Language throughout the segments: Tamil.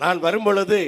நான் வரும்பொழுது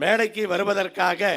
மேடைக்கு வருவதற்காக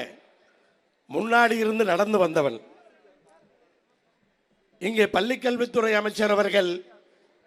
முன்னாடி இருந்து நடந்து வந்தவன். இங்கே பள்ளிக்கல்வித்துறை அமைச்சர் அவர்கள்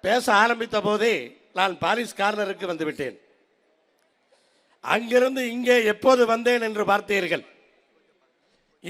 பேச ஆரம்பித்த போதே நான் பாரிஸ் கார்னருக்கு வந்துவிட்டேன் அங்கிருந்து இங்கே எப்போது வந்தேன் என்று பார்த்தீர்கள்.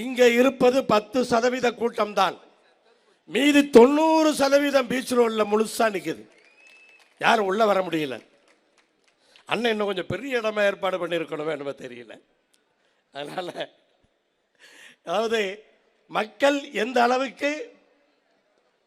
இங்கே இருப்பது பத்து சதவீத கூட்டம்தான். மீதி தொண்ணூறு சதவீதம் பீச் ரோடில் முழுசாக நிற்குது யாரும் உள்ளே வர முடியல. அண்ணன் இன்னும் கொஞ்சம் பெரிய இடமா ஏற்பாடு பண்ணியிருக்கணுமே நம்ம தெரியல. அதனால் அதாவது மக்கள் எந்த அளவுக்கு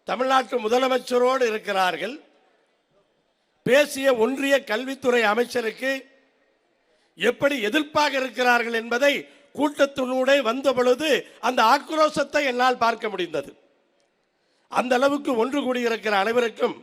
தமிழ்நாட்டு முதலமைச்சரோடு இருக்கிறார்கள் பேசிய ஒன்றிய கல்வித்துறை அமைச்சருக்கு எப்படி எதிர்ப்பாக இருக்கிறார்கள் என்பதை கூட்டத்தினூடே வந்த பொழுது அந்த ஆக்ரோஷத்தை என்னால் பார்க்க முடிந்தது. அந்த அளவுக்கு ஒன்று கூடியிருக்கிற அனைவருக்கும்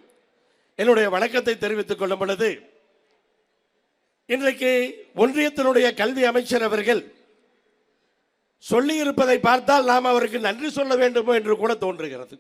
என்னுடைய வணக்கத்தை தெரிவித்துக் கொள்ளும் பொழுது இன்றைக்கு ஒன்றியத்தினுடைய கல்வி அமைச்சர் அவர்கள் சொல்லியிருப்பதை பார்த்தால் நாம் அவருக்கு நன்றி சொல்ல வேண்டுமோ என்று கூட தோன்றுகிறது.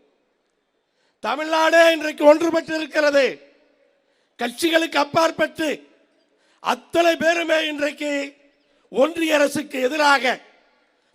தமிழ்நாடு இன்றைக்கு ஒன்றுபட்டு இருக்கிறது கட்சிகளுக்கு அப்பாற்பட்டு அத்தனை பேருமே இன்றைக்கு ஒன்றிய அரசுக்கு எதிராக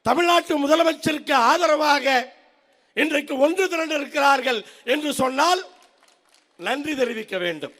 தமிழ்நாட்டு முதலமைச்சருக்கு ஆதரவாக இன்றைக்கு ஒன்று திரண்டு இருக்கிறார்கள் என்று சொன்னால் நன்றி தெரிவிக்க வேண்டும்.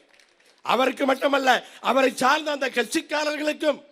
அவருக்கு மட்டுமல்ல அவரை சார்ந்த அந்த கட்சிக்காரர்களுக்கும்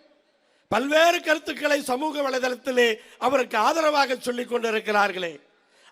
பல்வேறு கருத்துக்களை சமூக வலைதளத்திலே அவருக்கு ஆதரவாக சொல்லிக் கொண்டிருக்கிறார்களே.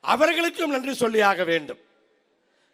அவர்களுக்கும் நன்றி சொல்லியாக வேண்டும்.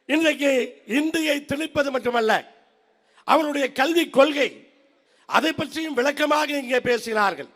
இன்றைக்கு இந்தியை திணிப்பது மட்டுமல்ல அவருடைய கல்வி கொள்கை அதை பற்றியும் விளக்கமாக இங்கே பேசினார்கள்.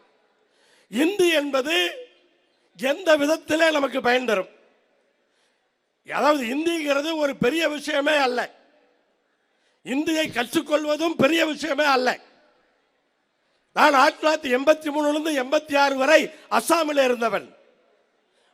இந்தி என்பது எந்த விதத்திலே நமக்கு பயன் தரும்? அதாவது இந்திங்கிறது ஒரு பெரிய விஷயமே அல்ல. இந்தியை கற்றுக்கொள்வதும் பெரிய விஷயமே அல்ல. நான் ஆயிரத்தி தொள்ளாயிரத்தி எண்பத்தி மூணுலேருந்து எண்பத்தி ஆறு வரை அஸ்ஸாமில் இருந்தவன்.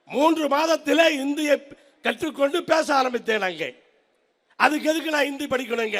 மூன்று மாதத்திலே இந்தியை கற்றுக்கொண்டு பேச ஆரம்பித்தேன் அங்கே. அதுக்கு எதுக்கு நான் ஹிந்தி படிக்கணுங்க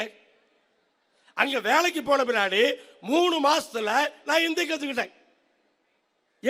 அங்கே வேலைக்கு போன பின்னாடி மூணு மாதத்தில் நான் ஹிந்தி கற்றுக்கிட்டேன்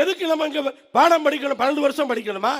எதுக்கு நம்ம இங்கே பாடம் படிக்கணும் பன்னெண்டு வருஷம் படிக்கணுமா?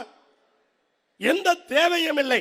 எந்த தேவையும் இல்லை.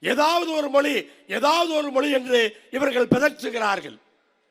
ஏதாவது ஒரு மொழி ஏதாவது ஒரு மொழி என்று இவர்கள் பிதற்றுகிறார்கள்.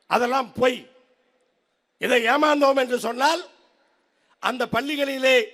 அதெல்லாம் பொய். இதை ஏமாந்தோம் என்று சொன்னால் அந்த பள்ளிகளிலே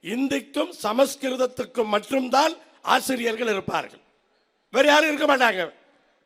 இந்திக்கும் சமஸ்கிருதத்துக்கும் மட்டும்தான் ஆசிரியர்கள் இருப்பார்கள். வேற யாரும் இருக்க மாட்டாங்க.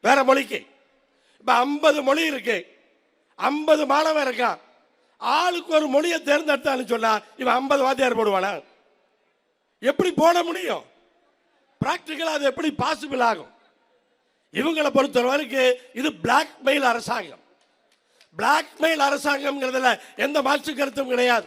வேற மொழிக்கு. இப்ப ஐம்பது மொழி இருக்கு. ஐம்பது மாணவன் இருக்கான். ஆளுக்கு ஒரு மொழியை தேர்ந்தெடுத்தான்னு சொன்னா இவன் ஐம்பது வாத்தியார் போடுவானா? எப்படி போட முடியும்? ப்ராக்டிக்கலாக அது எப்படி பாசிபிள் ஆகும்? இவங்களை பொறுத்த வரைக்கும் இது பிளாக்மெயில் அரசாங்கம். பிளாக்மெயில் அரசாங்கம்ங்கிறதுல எந்த மாற்று கருத்தும் கிடையாது.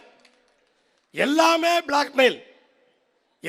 எல்லாமே பிளாக்மெயில்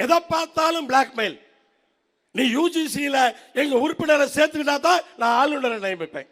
எதை பார்த்தாலும் பிளாக்மெயில் நீ யூஜிசியில் எங்கள் உறுப்பினரை சேர்த்துக்கிட்டா தான் நான் ஆளுநரை நியமிப்பேன்.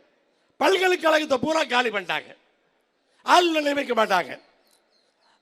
பல்கலைக்கழகத்தை பூரா காலி பண்ணிட்டாங்க. ஆளுநர் நியமிக்க மாட்டாங்க.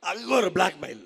அது ஒரு பிளாக்மெயில்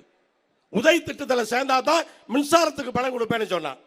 உதய் திட்டத்தில் சேர்ந்தா தான் மின்சாரத்துக்கு பணம் கொடுப்பேன்னு சொன்னான்.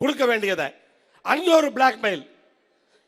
கொடுக்க வேண்டியதை. அங்க ஒரு பிளாக்மெயில்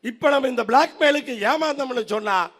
இப்ப நம்ம இந்த பிளாக்மெயிலுக்கு ஏமாந்தோம்னு சொன்னா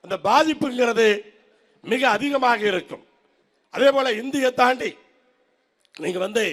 அந்த பாதிப்புங்கிறது மிக அதிகமாக இருக்கும். அதே போல இந்தியை தாண்டி நீங்க வந்து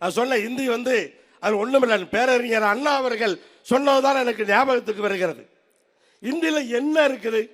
நான் சொன்ன இந்தி வந்து அது ஒண்ணுமில்லை பேரறிஞர் அண்ணா அவர்கள் சொன்னதுதான் எனக்கு ஞாபகத்துக்கு வருகிறது. இந்தியில என்ன இருக்குது?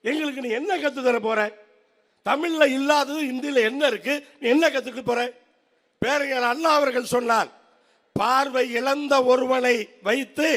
எங்களுக்கு நீ என்ன கத்து தர போற? தமிழ்ல இல்லாதது இந்தியில என்ன இருக்கு? நீ என்ன கத்துக்க போற? பேரறிஞர் அண்ணா அவர்கள் சொன்னார் பார்வை இழந்த ஒருவனை வைத்து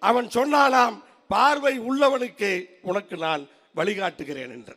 அவன் சொன்னானாம் பார்வை உள்ளவனுக்கு உனக்கு நான் வழிகாட்டுகிறேன் என்று.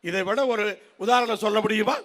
இதை விட ஒரு உதாரணம் சொல்ல முடியுமா?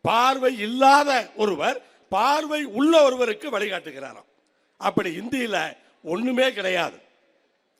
பார்வை இல்லாத ஒருவர் பார்வை உள்ள ஒருவருக்கு வழிகாட்டுகிறாராம். அப்படி இந்தியில ஒண்ணுமே கிடையாது.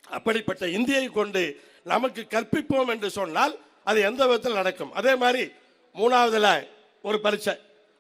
அப்படிப்பட்ட இந்தியை கொண்டு நமக்கு கற்பிப்போம் என்று சொன்னால் அது எந்த விதத்தில் நடக்கும்? அதே மாதிரி மூணாவதுல ஒரு பரீட்சை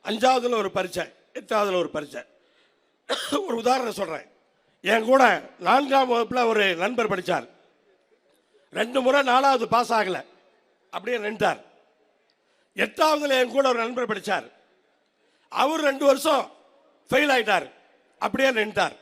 அஞ்சாவதுல ஒரு பரீட்சை எட்டாவதுல ஒரு பரீட்சை. ஒரு உதாரணம் சொல்கிறேன் என் கூட நான்காம் வகுப்பில் ஒரு நண்பர் படித்தார் ரெண்டு முறை நாலாவது பாஸ் ஆகலை. அப்படியே நின்றார். எட்டாவதுல என் கூட ஒரு நண்பர் படித்தார் அவர் ரெண்டு வருஷம் ஃபெயில் ஆகிட்டார் அப்படியே நின்றார்.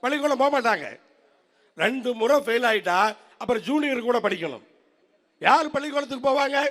பள்ளிக்கூடம் போக மாட்டாங்க. ரெண்டு முறை ஃபெயில் ஆகிட்டா அப்புறம் ஜூனியர் கூட படிக்கணும். யார் பள்ளிக்கூடத்துக்கு போவாங்க?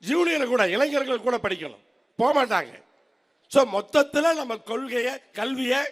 ஜூனியர் கூட இளைஞர்கள் கூட படிக்கணும். போக மாட்டாங்க. ஸோ மொத்தத்தில் நம்ம கொள்கையை கல்வியை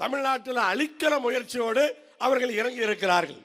தமிழ்நாட்டில் அழிக்கிற முயற்சியோடு அவர்கள் இறங்கி இருக்கிறார்கள்.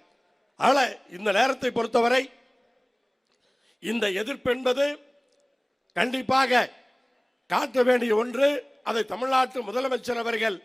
ஆனால் இந்த நேரத்தை பொறுத்தவரை இந்த எதிர்ப்பு என்பது கண்டிப்பாக காட்ட வேண்டிய ஒன்று. அதை தமிழ்நாட்டு முதலமைச்சர் அவர்கள்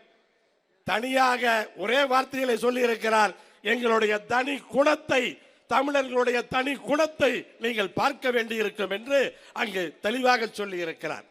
தனியாக ஒரே வார்த்தைகளை சொல்லி இருக்கிறார் எங்களுடைய தனி குணத்தை தமிழர்களுடைய தனி குணத்தை நீங்கள் பார்க்க வேண்டியிருக்கும் என்று அங்கு தெளிவாக சொல்லி இருக்கிறார்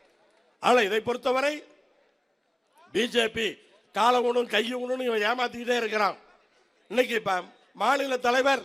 ஆனால் இதை பொறுத்தவரை பிஜேபி கால உணும் கையை உணும் இவன் ஏமாத்திக்கிட்டே இருக்கிறான். இன்னைக்கு இப்போ மாநில தலைவர்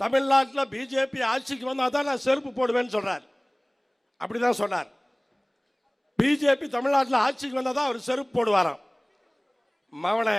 தமிழ்நாட்டில் பிஜேபி ஆட்சிக்கு வந்தால் தான் நான் செருப்பு போடுவேன்னு சொல்றார். அப்படிதான் சொன்னார். பிஜேபி தமிழ்நாட்டில் ஆட்சிக்கு வந்தால் தான் அவர் செருப்பு போடுவாராம். மவனை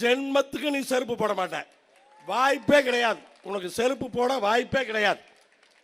ஜென்மத்துக்கு நீ செருப்பு போட மாட்டேன் வாய்ப்பே கிடையாது. உனக்கு செருப்பு போட வாய்ப்பே கிடையாது.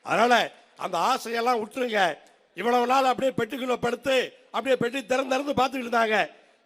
அதனால் அந்த ஆசையெல்லாம் விட்டுருங்க இவ்வளவு நாள் அப்படியே பெட்டிக்குள்ள படுத்து அப்படியே பெட்டி திறந்து திறந்து பார்த்துக்கிட்டு இருந்தாங்க.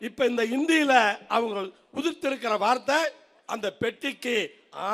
இப்போ இந்த இந்தியில அவங்க உதிர்த்திருக்கிற வார்த்தை அந்த பெட்டிக்கு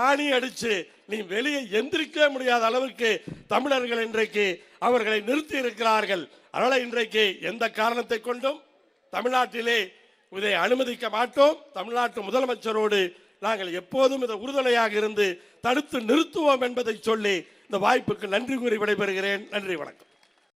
ஆணி அடிச்சு நீ வெளியே எந்திரிக்கவே முடியாத அளவுக்கு தமிழர்கள் இன்றைக்கு அவர்களை நிறுத்தி இருக்கிறார்கள். அதனால இன்றைக்கு எந்த காரணத்தை கொண்டும் தமிழ்நாட்டிலே இதை அனுமதிக்க மாட்டோம். தமிழ்நாட்டு முதலமைச்சரோடு நாங்கள் எப்போதும் இதை உறுதுணையாக இருந்து தடுத்து நிறுத்துவோம் என்பதை சொல்லி இந்த வாய்ப்புக்கு நன்றி கூறி விடைபெறுகிறேன். நன்றி வணக்கம்.